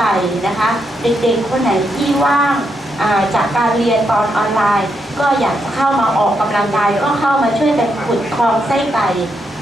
ไก่นะคะ เด็กๆคนไหนที่ว่างาจากการเรียนตอนออนไลน์ ก็อยากเข้ามาออกกำลังกาย ก็เข้ามาช่วยกันขุดคลองไส้ไก่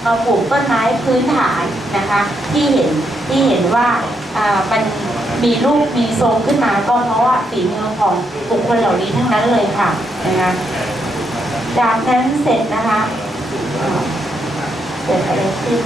มาปลูกต้นไม้พื้นฐานนะคะ ที่เห็นที่เห็นว่าามันมีรูปมีทรงขึ้นมาก็เพราะว่าฝีมือของบุคคลเหล่านี้ทั้งนั้นเลยค่ะนะคะจากนั้นเสร็จนะคะเกิดอะไรขึ้น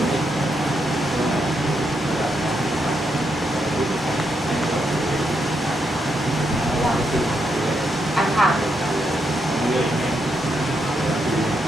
อะค่ะ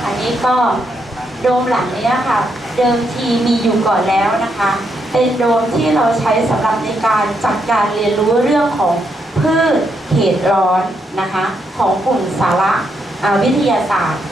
อั นี้ก็โดมหลังนี้ค่ะ เดิมทีมีอยู่ก่อนแล้วนะคะ เป็นโดมที่เราใช้สำหรับในการจัดการเรียนรู้เรื่องของพืชเขตร้อนนะคะ ของกลุ่มสาระาวิทยาศาสตร์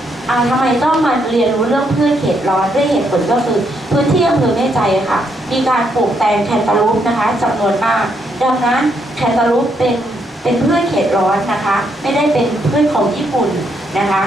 ทำไมต้องมาเรียนรู้เรื่องพืชเขตร้อนด้วยเหตุผลก็คือ พื้นที่อำเภอแม่ใจค่ะ มีการปลูกแตงแคนตาลูปนะคะจำนวนมาก ดังนั้นแคนตาลูปเป็นเป็นพืชเขตร้อนนะคะ ไม่ได้เป็นพืชของญี่ปุ่นนะคะ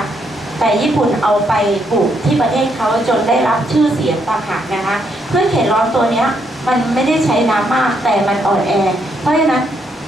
แต่ญี่ปุ่นเอาไปปลูกที่ประเทศเขาจนได้รับชื่อเสียงต่างหากนะคะพืชเขตร้อนตัวเนี้ยมันไม่ได้ใช้น้ำมากแต่มันอ่อนแอ เพราะฉะนั้น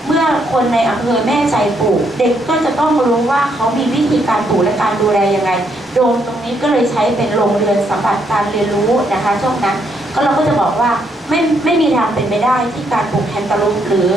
เมื่อคนในอำเภอแม่ใจปลูก เด็กก็จะต้องรู้ว่าเขามีวิธีการปลูกและการดูแลยังไงโดมตรงนี้ก็เลยใช้เป็นโรงเรือนสำหรับการเรียนรู้นะคะช่วงนั้นก็เราก็จะบอกว่าไม่ไม่มีทางเป็นไปได้ที่การปลูกแคนตาลูปหรือ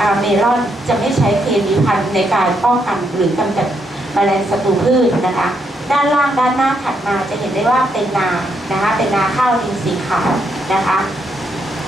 อเมลอนจะไม่ใช้เคมีพันธุ์ในการป้องกันหรือกำจัดแมลงศัตรูพืชนะคะ ด้านล่างด้านหน้าถัดมาจะเห็นได้ว่าเป็นนานะคะเป็นนาข้าวดินสีขาวนะคะ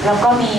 แล้วก็มี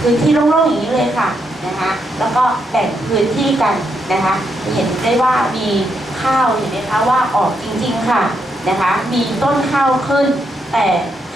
พื้นที่โล่งๆอย่างนี้เลยค่ะนะคะแล้วก็แบ่งพื้นที่กันนะคะเห็นได้ว่ามีข้าวเห็นไหมคะว่าออกจริงๆค่ะนะคะมีต้นข้าวขึ้น แต่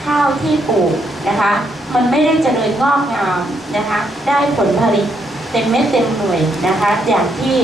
ข้าวที่ปลูกนะคะมันไม่ได้เจริญงอกงามนะคะได้ผลผลิตเต็มเม็ดเต็มหน่วยนะคะอย่างที่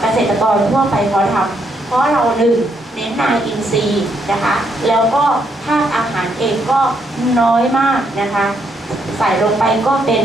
เกษตรกรทั่วไปเขาทำเพราะเราหนึ่ง เน้นนาอินทรีย์นะคะ แล้วก็ภาคอาหารเองก็น้อยมากนะคะ ใส่ลงไปก็เป็น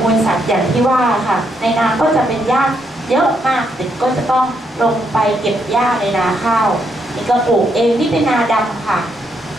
มูลสัตว์อย่างที่ว่าค่ะ ในนาก็จะเป็นหญ้าเยอะมากเด็กก็จะต้องลงไปเก็บหญ้าในนาข้าวนี่ก็ปลูกเองนี่เป็นนาดำค่ะ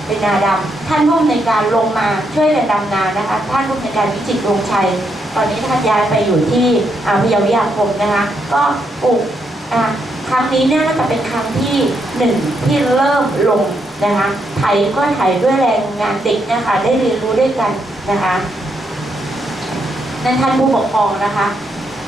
เป็นนาดำท่านผู้ในการลงมาช่วยกันดำนานะคะ ท่านผู้ในการวิจิตรลงชัย ตอนนี้ท่านย้ายไปอยู่ที่อ่าพยาวิทยาคมนะคะ ก็ปลูกอ่า ครั้งนี้เนี่ยน่าจะเป็นครั้งที่หนึ่งที่เริ่มลงนะคะไถก็ไถด้วยแรงงานเด็กนะคะได้เรียนรู้ด้วยกันนะคะนั่นท่านผู้ปกครองนะคะ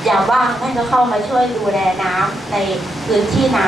อย่าว่างท่านก็เข้ามาช่วยดูแลน้ำในพื้นที่นา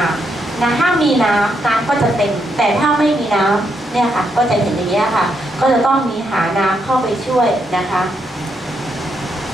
นะถ้ามีน้ำน้ำก็จะเต็ม แต่ถ้าไม่มีน้ำเนี่ยค่ะ ก็จะเห็นอย่างนี้ค่ะ ก็จะต้องมีหาน้ำเข้าไปช่วยนะคะ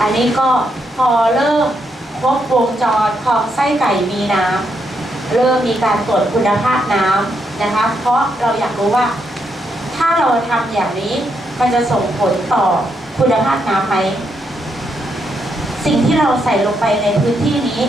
อันนี้ก็พอเริ่มครบวงจรคลองไส้ไก่มีน้ำ เริ่มมีการตรวจคุณภาพน้ำนะคะ เพราะเราอยากรู้ว่า ถ้าเราทำอย่างนี้มันจะส่งผลต่อคุณภาพน้ำไหมสิ่งที่เราใส่ลงไปในพื้นที่นี้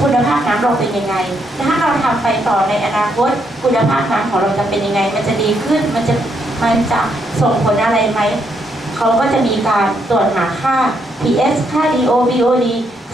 คุณภาพน้ำเราเป็นยังไง ถ้าเราทำไปต่อในอนาคต คุณภาพน้ำของเราจะเป็นยังไง มันจะดีขึ้น มันจะมันจะส่งผลอะไรไหม เขาก็จะมีการตรวจหาค่า PS ค่า DO BOD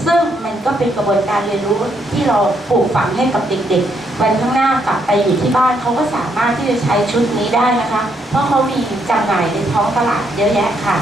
ซึ่งมันก็เป็นกระบวนการเรียนรู้ที่เราปลูกฝังให้กับเด็กๆ วันข้างหน้ากลับไปอยู่ที่บ้านเขาก็สามารถที่จะใช้ชุดนี้ได้นะคะ เพราะเขามีจำหน่ายในท้องตลาดเยอะแยะค่ะ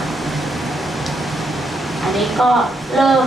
อันนี้ก็เริ่ม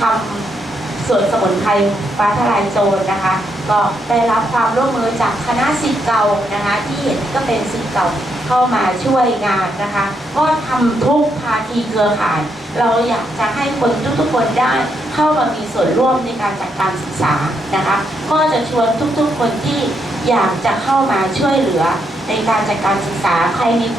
ทำ ส่วนสมุนไพรฟ้าทลายโจรนะคะ ก็ได้รับความร่วมมือจากคณะศิษย์เก่านะคะ ที่เห็นก็เป็นศิษย์เก่าเข้ามาช่วยงานนะคะ ก็ทำทุกภาคีเครือข่าย เราอยากจะให้คนทุกๆคนได้เข้ามามีส่วนร่วมในการจัดการศึกษานะคะ ก็จะชวนทุกๆคนที่อยากจะเข้ามาช่วยเหลือ ในการจัดการศึกษาใครมีค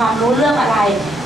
วามรู้เรื่องอะไร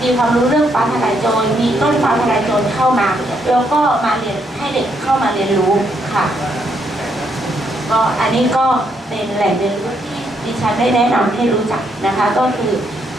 มีความรู้เรื่องฟ้าทลายโจรมีต้นฟ้าทลายโจรเข้ามา แล้วก็มาเรียนให้เด็กเข้ามาเรียนรู้ค่ะก็อันนี้ก็เป็นแหล่งเรียนรู้ที่ดิฉันได้แนะนำให้รู้จักนะคะ ก็คือ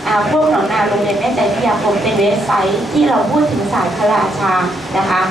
อพวกหนองนาโรงเรียนแม่ใจพิทยาคมเป็นเว็บไซต์ที่เราพูดถึงศาสตร์พระราชานะคะ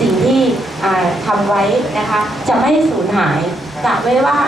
สิ่งที่อ่าทำไว้นะคะ จะไม่สูญหายกะไว้ว่า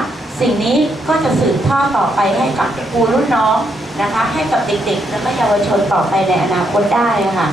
สิ่งนี้ก็จะสืบทอดต่อไปให้กับครูรุ่นน้องนะคะ ให้กับเด็กๆ แล้วก็เยาวชนต่อไปในอนาคตได้ค่ะ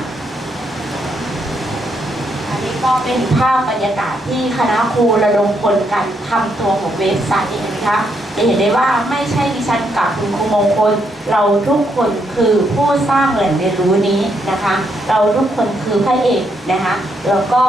อันนี้ก็เป็นภาพบรรยากาศที่คณะครูระดมพลกันทำตัวของเว็บไซต์นะคะจะเห็นได้ว่าไม่ใช่ดิฉันกับคุณครูมงคล เราทุกคนคือผู้สร้างแหล่งเรียนรู้นี้นะคะ เราทุกคนคือพระเอกนะคะ แล้วก็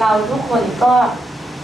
เราทุกคนก็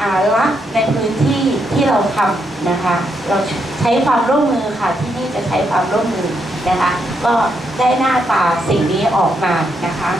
อารักในพื้นที่ที่เราทำนะคะ เราใช้ความร่วมมือค่ะที่นี่จะใช้ความร่วมมือนะคะ ก็ได้หน้าตาสิ่งนี้ออกมานะคะ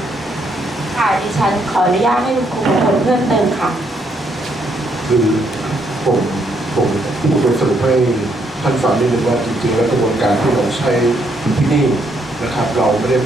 ค่ะดิฉันขออนุญาตให้คุณครูมคลเพิ่มเติมค่ะ คือผมผมที่ผมจะสรุปให้ท่านฟังนิดนึงว่าจริงๆ แล้วกระบวนการที่เราใช้ที่นี่นะครับ เราไม่ได้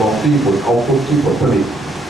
มองที่ผลเอาพุทที่ผลผลิต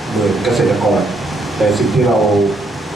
เหมือนเกษตรกร แต่สิ่งที่เรา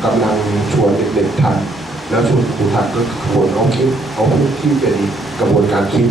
กำลังชวนเด็กๆทำแล้วชวนครูทำก็คือผลเอาคิดเอาพุทที่เป็นกระบวนการคิด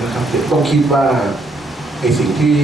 นะครับเด็กต้องคิดว่าไอสิ่งที่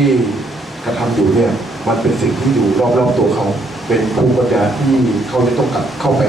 กระทำอยู่เนี่ย มันเป็นสิ่งที่อยู่รอบๆตัวเขา เป็นภูมิปัญญาที่เขาจะต้องกลับเข้าไป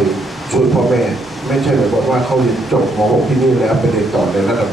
ช่วยพ่อแม่ ไม่ใช่หมายความว่าเขาเรียนจบม .6 ที่นี่แล้วไปเรียนต่อในระดับ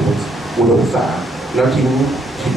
อุดมศึกษาแล้วทิ้งทิ้ง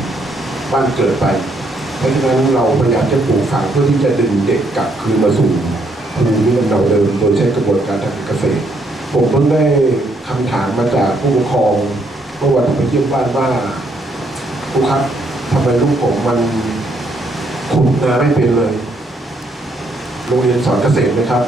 บ้านเกิดไป เพราะฉะนั้นเราพยายามจะปลูกฝังเพื่อที่จะดึงเด็กกลับคืนมาสู่ ภูมิลำเนาเดิมโดยใช้กระบวนการทางเกษตร ผมเพิ่งได้คำถามมาจากผู้ปกครองเมื่อวันที่ไปเยี่ยมบ้านว่าครูครับทำไมลูกผมมันขุดนาไม่เป็นเลยโรงเรียนสอนเกษตรไหมครับ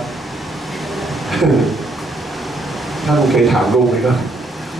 ท่านเคยถามลูกไหมครับ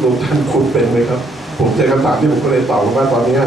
ลูกท่านคุณเป็นไหมครับ ผมเจอคำถามที่ผมก็เลยตอบว่าตอนนี้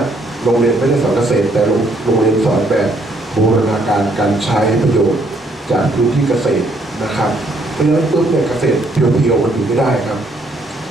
โรงเรียนไม่ได้สอนเกษตร แต่โรงเรียนสอนแบบบูรณาการการใช้ประโยชน์ จากพื้นที่เกษตรนะครับเพราะฉะนั้นปุ๊บเนี่ยเกษตรเพียวๆมันอยู่ไม่ได้ครับ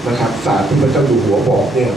นะครับศารที่พระเจ้าอยู่หัวบอกเนี่ย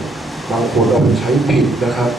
บางคนเอาไปใช้ผิดนะครับ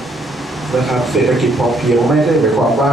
นะครับ เศรษฐกิจพอเพียงไม่ได้หมายความว่า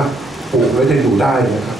ปลูกแล้วจะอยู่ได้นะครับ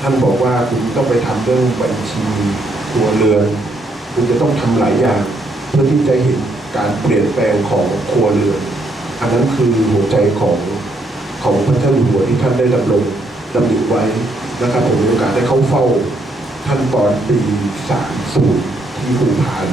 ท่านบอกว่าคุณต้องไปทำเรื่องบัญชีตัวเรือน คุณจะต้องทำหลายอย่าง เพื่อที่จะเห็นการเปลี่ยนแปลงของครัวเรือน อันนั้นคือหัวใจของของพระเจ้าอยู่หัวที่ท่านได้ดำรง ดำริไว้นะครับผมมีโอกาสได้เข้าเฝ้าท่านตอนปีสามสูตรที่ภูพาน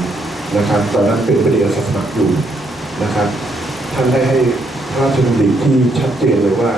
นะครับ ตอนนั้นเป็นประเดียศาสนาอยู่นะครับ ท่านได้ให้พระราชดำริที่ชัดเจนเลยว่า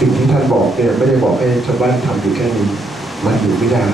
สิ่งที่ท่านบอกเนี่ยไม่ได้บอกให้ชาวบ้านทำอยู่แค่นี้ มันอยู่ไม่ได้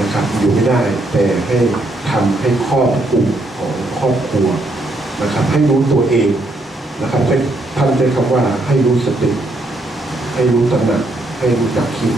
นะครับ อยู่ไม่ได้ แต่ให้ทำให้ครอบคลุมของครอบครัวนะครับ ให้รู้ตัวเองนะครับให้ท่านใช้คำว่าให้รู้สติ ให้รู้ตระหนักให้รู้จักคิด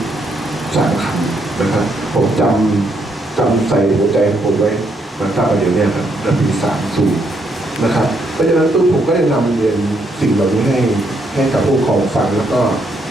สารคำนะครับ ผมจำจำใส่หัวใจของผมไว้มาตั้งแต่เดี๋ยวเนี้ครับระปีสามสูตรนะครับ เพราะฉะนั้นตู้ผมก็ได้นำเรียนสิ่งเหล่านี้ให้ให้กับผู้ปกครองฟังแล้วก็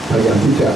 พยายามที่จะ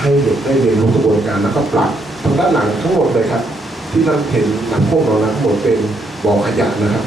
ให้เด็กได้เรียนรู้กระบวนการแล้วก็ปรับทางด้านหลังทั้งหมดเลยครับ ที่ท่านเห็นหลังพวกเรานะทั้งหมดเป็นบ่อขยะนะครับ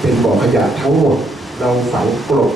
เป็นบ่อขยะทั้งหมด เราฝังกลบ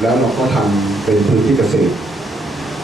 แล้วเราก็ทำเป็นพื้นที่เกษตร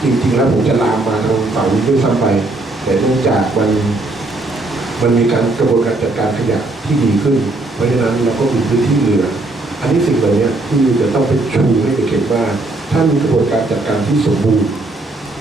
จริงๆแล้วผมจะลามมาทางฝั่งนี้ด้วยซ้ำไป แต่เนื่องจากมันมันมีการกระบวนการจัดการขยะที่ดีขึ้น เพราะฉะนั้นเราก็มีพื้นที่เหลือ อันนี้สิ่งเหล่านี้ที่จะต้องไปชูให้เด็กเห็นว่า ถ้ามีกระบวนการจัดการที่สมบูรณ์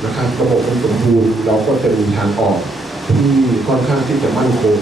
นะครับระบบมันสมบูรณ์เราก็จะมีทางออกที่ค่อนข้างที่จะมั่นคง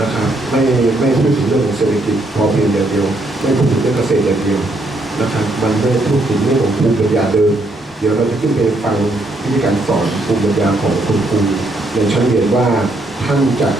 นะครับไม่ไม่พูดถึงเรื่องของเศรษฐกิจพอเพียงอย่างเดียว ไม่พูดถึงเรื่องเกษตรอย่างเดียว นะครับมันไม่พูดถึงเรื่องของภูมิปัญญาเดิม เดี๋ยวเราจะขึ้นไปฟังวิธีการสอนภูมิปัญญาของคุณครูในชั้นเรียนว่าท่านจะ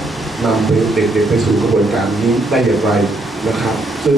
นำเด็กๆไปสู่กระบวนการนี้ได้อย่างไรนะครับ ซึ่ง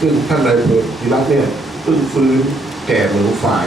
ซึ่งท่านนายอำเภอธีรัตน์เนี่ยเพิ่งฟื้นแก่เหมือนฝ่าย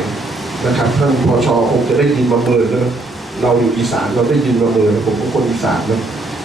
นะครับท่านพชคงจะได้ยินมาเมินนะเราอยู่อีสานเราได้ยินมาเมินนะผมก็คนอีสานนะ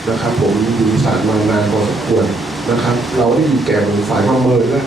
นะครับ ผมอยู่อีสานมานานพอสมควรนะครับ เราได้ยินแก่เหมือนฝ่ายมาเมินนะ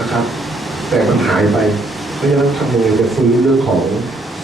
นะครับ แต่มันหายไป เพราะฉะนั้นทำยังไงจะฟื้นเรื่องของ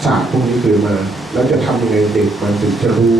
ศาสตร์พวกนี้คืนมา แล้วจะทำยังไงเด็กมันถึงจะรู้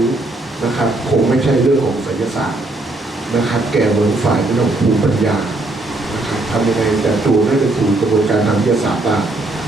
นะครับ คงไม่ใช่เรื่องของศิลศาสตร์นะครับ แก่เหมือนฝ่ายเรื่องของภูมิปัญญานะครับทำยังไงจะจูนให้ไปสู่กระบวนการทางวิทยาศาสตร์ได้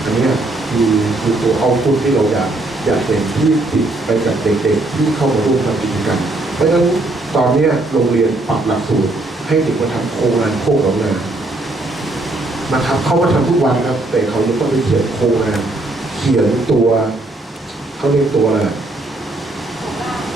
อันนี้คือคือตัวเอาพุทที่เราอยากอยากเห็นที่ติดไปกับเด็กๆที่เข้ามาร่วมทำกิจกรรมเพราะฉะนั้นตอนนี้โรงเรียนปรับหลักสูตรให้เด็กมาทำโครงงานโครงหลังงาน นะครับเขามาทำทุกวันครับ แต่เขาจะต้องไปเขียนโครงงานเขียนตัวเขาเรียกตัวอะไร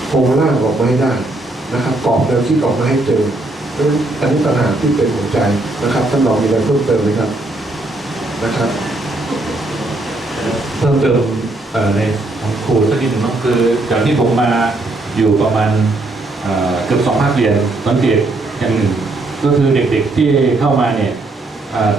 โครงร่างออกมาให้ได้นะครับกรอบแนวคิดออกมาให้เจอเราะฉะนั้นอันนี้ปัญหาที่เป็นหัวใจนะครับท่านรองมีอะไรเพิ่มเติมไหมครับนะครับเพิ่มเติมในของครูสักนิดหนึ่งเนาะคือจากที่ผมมาอยู่ประมาณเกือบสองภาคเรียนสังเกตอย่างหนึ่ง ก็คือเด็กๆที่เข้ามาเนี่ย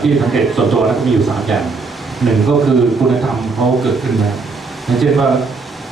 ที่สังเกตส่วนตัวแล้วก็มีอยู่สามอย่างหนึ่งก็คือคุณธรรมเขาเกิดขึ้นแล้วอย่างเช่นว่า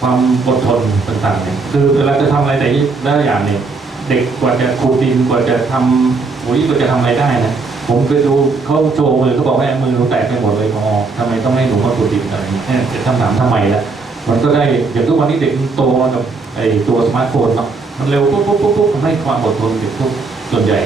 ความอดทนต่างๆเนี่ยคือเวลาจะทำอะไรแต่ละอย่างเนี่ยเด็กกว่าจะขูดดินกว่าจะทำปุ๋ยกว่าจะทำอะไรได้นะผมเคยดูเขาโชว์มือเขาบอกว่ามือเราแตกไปหมดเลยพอทำไมต้องให้หนูมาขูดดินอะไรอย่างเงี้ยเนี่ยคำถามทำไมล่ะมันก็ได้อย่างทุกวันนี้เด็กโตมากับไอ้ตัวสมาร์ทโฟนเนาะมันเร็วปุ๊บปุ๊บปุ๊บปุ๊บทำให้ความอดทนเด็กพวกส่วนใหญ่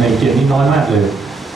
ในเกณฑ์นี้น้อยมากเลย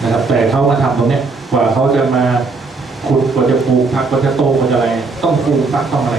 นะครับ แต่เขามาทำตรงเนี้ยกว่าเขาจะมาขุดกว่าจะปลูกผักกว่าจะโตกว่าจะอะไร ต้องปลูกผักต้องอะไร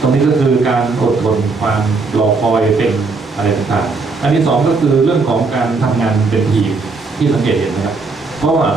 ตรงนี้ก็คือการอดทนความรอคอยเป็นอะไรต่างๆ อันที่สองก็คือเรื่องของการทำงานเป็นทีมที่สังเกตเห็นนะครับ เพราะว่า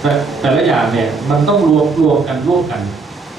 แต่แต่ละอย่างเนี่ยมันต้องรวมรวมกันร่วมกัน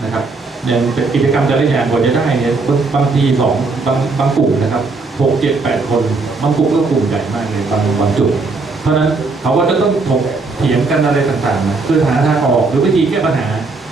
นะครับอย่างเป็นกิจกรรมแต่ละอย่างกว่าจะได้เนี่ยบางบางทีสองบางบางกลุ่มนะครับหกเจ็ดแปดคนบางกลุ่มก็กลุ่มใหญ่มากเลยบางบางจุด เพราะฉะนั้นเขาก็จะต้องถกเถียงกันอะไรต่างๆนะเพื่อหาทางออกหรือวิธีแก้ปัญหา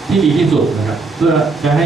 ที่ดีที่สุดนะครับ เพื่อจะให้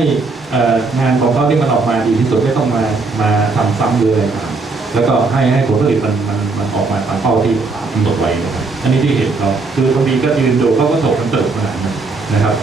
งานของเขาที่มันออกมาดีที่สุดไม่ต้องมามาทำซ้ำเลยต่างๆแล้วก็ให้ให้ผลผลิตมันมันมันออกมาตามเป้าที่กำหนดไว้นะครับอันนี้ที่เห็นเราคือบางทีก็ยืนดูเขาก็ถกกันเติบขนาดนั้นนะครับ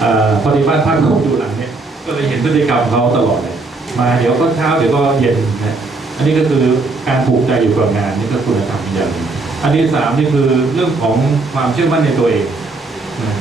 เอ่อพอดีบ้านพักผมอยู่หลังเนี้ยก็เลยเห็นพฤติกรรมเขาตลอดเลยมาเดี๋ยวก็เช้าเดี๋ยวก็เย็นนะอันนี้ก็คือการผูกใจอยู่กับงานนี่ก็คุณธรรมอีกอย่างหนึ่ง อันที่สามนี่คือเรื่องของความเชื่อมั่นในตัวเอง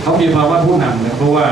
เขามีภาวะผู้นำนะเพราะว่า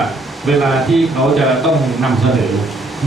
เวลาที่เขาจะต้องนำเสนอ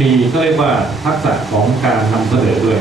มีก็เรียกว่าทักษะของการนำเสนอด้วย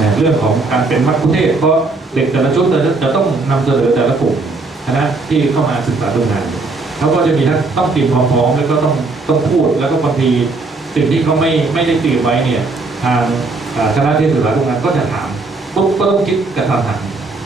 นะเรื่องของการเป็นมัคคุเทศก์เพราะเด็กแต่ละชุดจะต้องนำเสนอแต่ละกลุ่มคณะที่เข้ามาศึกษาดูงานเขาก็จะมีทั้งต้องเตรียมความพร้อมแล้วก็ต้องต้องพูดแล้วก็บางทีสิ่งที่เขาไม่ไม่ได้เตรียมไว้เนี่ยทางคณะที่ศึกษาโรงงานก็จะถามปุ๊บก็ต้องคิดกระทันหัน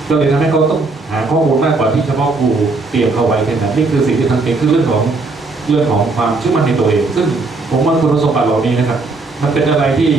ก็เลยทำให้เขาต้องหาข้อมูลมากกว่าที่เฉพาะครูเตรียมเขาไว้แค่นั้นนี่คือสิ่งที่ทำเองคือเรื่องของเรื่องของความเชื่อมั่นในตัวเอง ซึ่งผมว่าคุณสมบัติเหล่านี้นะครับ มันเป็นอะไรที่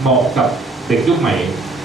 เหมาะกับเด็กยุคใหม่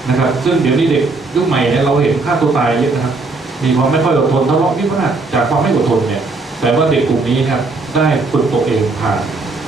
นะครับ ซึ่งเดี๋ยวนี้เด็กยุคใหม่เนี่ยเราเห็นค่าตัวตายเยอะนะครับ มีความไม่ค่อยอดทนทะเลาะวิวาทจากความไม่อดทนเนี่ย แต่ว่าเด็กกลุ่มนี้ครับได้ฝึกตัวเองผ่าน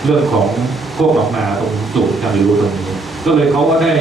เรื่องของโคกดอกนาตรงศูนย์การเรียนรู้ตรงนี้ ก็เลยเขาก็ได้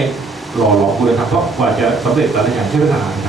หล่อหลอมคุณธรรมเพราะกว่าจะสำเร็จแต่ละอย่างใช้เวลานะครับ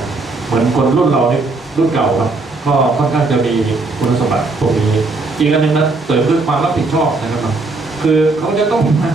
เหมือนคนรุ่นเราเนี่ยรุ่นเก่าครับก็ค่อนข้างจะมีคุณสมบัติตรงนี้อีกอันหนึ่งนะเสริมคือความรับผิดชอบนะครับคือเขาจะต้องมา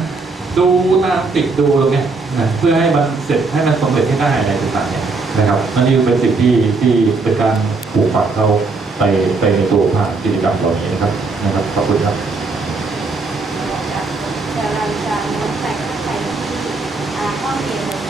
ดูตามติดดูตรงนี้นะเพื่อให้มันเสร็จให้มันสำเร็จให้ได้อะไรต่างๆเนี่ยนะครับนั่นนี่เป็นสิ่งที่ที่เป็นการปลูกฝังเขาไปไปในตัวผ่านกิจกรรมเหล่านี้นะครับนะครับขอบคุณครับ เดี๋ยวเราจะลดไปเข้าไปที่อ่าห้องเรียนเลย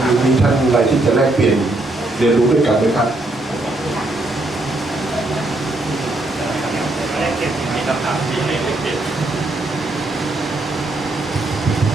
ห รือมีท่านอะไรที่จะแลกเปลี่ยนเรียนรู้ด้วยกันไหมครับ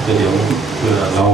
เดี๋ยวเผื่อเรา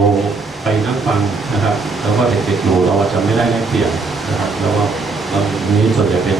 ไปนั่งฟังนะครับ แล้วก็เด็กๆดูเราอาจจะไม่ได้แลกเปลี่ยนนะครับ แล้วก็เรานี้ส่วนใหญ่เป็น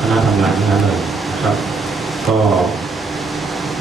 คณะทำงานทั้งนั้นเลยนะครับ ก็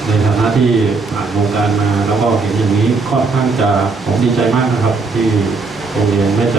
ในฐานะที่ผ่านวงการมา แล้วก็เห็นอย่างนี้ค่อนข้างจะผมดีใจมากนะครับ ที่โรงเรียนแม่ใจ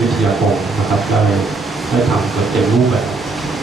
วิทยาคมนะครับ ได้ได้ทำเต็มรูปแบบ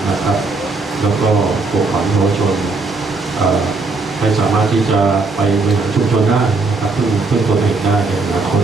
นะครับ แล้วก็ปกฝังเยาวชนเอ่อไม่สามารถที่จะไปบริหารชุมชนได้นะครับเพึ่งพึ่งตนเองได้ในอนาคต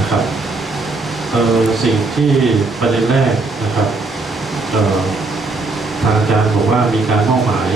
นะครับสิ่งที่ประเด็นแรกนะครับทางอาจารย์บอกว่ามีการมอบหมาย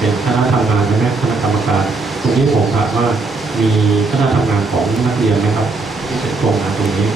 เป็นคณะทำงานใช่ไหมคณะกรรมการตรงนี้ผมถามว่ามีคณะทำงานของนักเรียนไหมครับที่เป็นโครงงานตรงนี้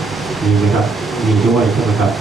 มีไหมครับมีด้วยใช่ไหมครับ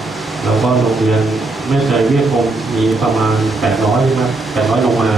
แล้วก็โรงเรียนแม่ใจเวียดคงมีประมาณ 800ใช่ไหม800 ลงมา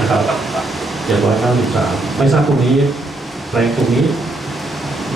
นะครับเจ็ดร้อยเก้าสิบสามไม่ทราบตรงนี้แรงตรงนี้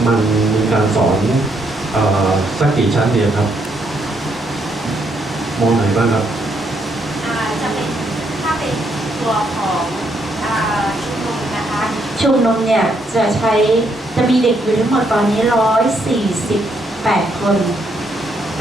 มันมีการสอนอสักกี่ชั้นเรียนครับมองไหนบ้างครับ อ่าจะเป็นถ้าเป็น ตัวของชุมนุมนะคะชุมนุมเนี่ยจะใช้จะมีเด็กอยู่ทั้งหมดตอนนี้ 148 คน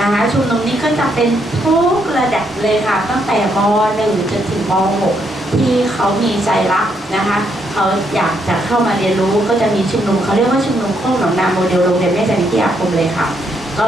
นะคะชุมนุมนี้ก็จะเป็นทุกระดับเลยค่ะ ตั้งแต่ม .1 จนถึงม .6 ที่เขามีใจรักนะคะเขาอยากจะเข้ามาเรียนรู้ก็จะมีชุมนุมเขาเรียกว่าชุมนุมโคกหนองนาโมเดลโรงเรียนแม่จันวิทยาคมเลยค่ะ ก็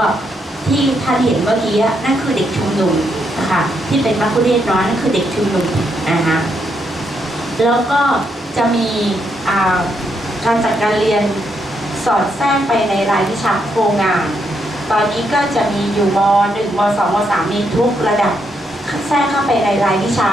ที่ท่านเห็นเมื่อกี้นั่นคือเด็กชุมนุมนะคะที่เป็นมัคคุเทศก์น้อยนั่นคือเด็กชุมนุมนะคะ แล้วก็จะมีการจัดการเรียนสอดแทรกไปในรายวิชาโครงงาน ตอนนี้ก็จะมีอยู่ม .1 ม .2 ม .3 มีทุกระดับแทรกเข้าไปในรายวิชา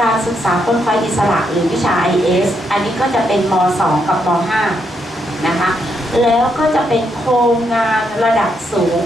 การศึกษาค้นคว้าอิสระหรือวิชา IS อันนี้ก็จะเป็นม .2 กับม .5 นะคะ แล้วก็จะเป็นโครงงานระดับสูง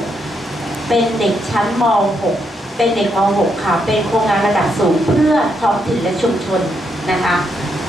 เป็นเด็กชั้นม .6 เป็นเด็กม .6 ค่ะ เป็นโครงงานระดับสูงเพื่อท้องถิ่นและชุมชน นะคะ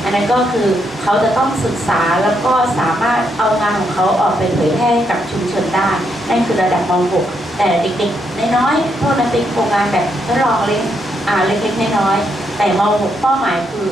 อันนั้นก็คือเขาจะต้องศึกษาแล้วก็สามารถเอางานของเขาออกไปเผยแพร่กับชุมชนได้นั่นคือระดับม .6 แต่เด็กๆน้อยๆพวกนั้นเป็นโครงงานแบบทดลองเล็กอ่าเล็กๆน้อยๆแต่ม .6 เป้าหมายคือ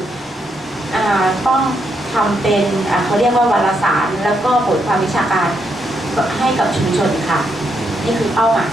อ่าต้องทำเป็นอ่าเขาเรียกว่าวารสาร แล้วก็บทความวิชาการให้กับชุมชนค่ะ นี่คือเป้าหมาย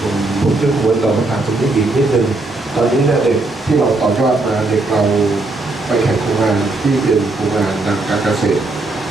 ผมผมจะควรตอบคำถามตรงนี้อีกนิดนึง ตอนนี้เนี่ยเด็กที่เราต่อยอดมาเด็กเราไปแข่งโครงงานที่เป็นโครงงานทางการเกษตร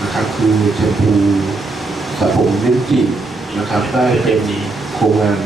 นะครับ คือแชมพูสระผมลิ้นจี่นะครับ ได้เป็นโครงงาน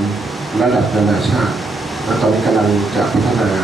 ระดับนานาชาติและตอนนี้กำลังจะพัฒนา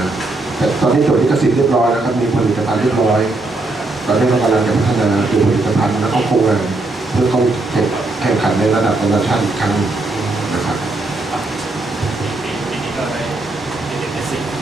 แต่ตอนนี้จดลิขสิทธิ์เรียบร้อยนะครับ มีผลิตภัณฑ์เรียบร้อยตอนนี้เรากำลังจะพัฒนาตัวผลิตภัณฑ์แล้วก็โครงงานเพื่อเข้าแข่งแข่งขันในระดับนานาชาติอีกครั้งหนึ่งนะครับ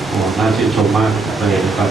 โอ้ น่าชื่นชมมากเลยนะครับ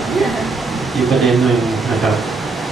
อีกประเด็นหนึ่งนะครับ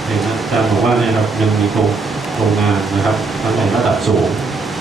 เห็นอาจารย์บอกว่าในระดับหนึ่งมีโครงโครงงานนะครับทั้งในระดับสูง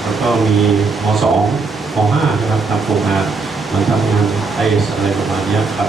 แล้วก็มีม .2 ม .5 นะครับทำโครงงานเหมือนทำงานไอเอสอะไรประมาณนี้ครับ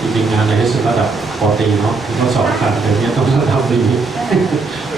จริงๆงานไอเอสระดับปอตีเนาะที่เขาสอนกันแต่เนี้ยต้องระดับนี้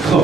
ก็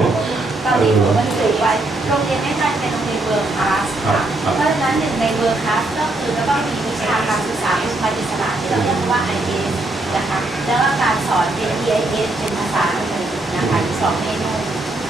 ตอนนี้ผมมันสื่อไว้โรงเรียนแม่จันเป็นโรงเรียนเวิร์คคลาสค่ะครับเพราะฉะนั้นหนึ่งในเวิร์คคลาสก็คือจะต้องมีวิชาการศึกษาเป็นภาษาอิสระที่เราเรียกว่า IS นะคะแล้วก็การสอนเป็น EIS เป็นภาษาอังกฤษนะคะอีกสองเมนู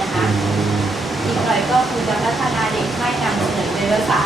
นะคะอีกหน่อยก็คือจะพัฒนาเด็กให้นำเสนอเป็นภาษา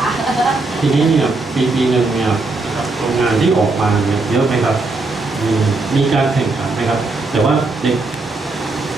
ทีนี้เนี่ยปีปีหนึ่งเนี่ยนะครับโรงงานที่ออกมาเนี่ยเยอะไหมครับมีมีการแข่งขันไหมครับ แต่ว่าเด็ก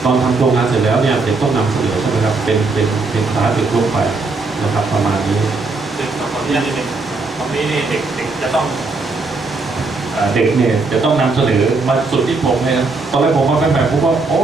ตอนทำโรงงานเสร็จแล้วเนี่ยเด็กต้องนำเสนอใช่ไหมครับเป็นเป็นเป็นคลาสเด็กทั่วไปนะครับประมาณนี้เด็กตอนนี้นิดนึงตรงนี้นี่เด็กเด็กจะต้องเอ่อเด็กเนี่ยจะต้องนำเสนอมาสุดที่ผมเนี่ยนะตอนแรกผมว่าเป็นแบบผมว่าโอ้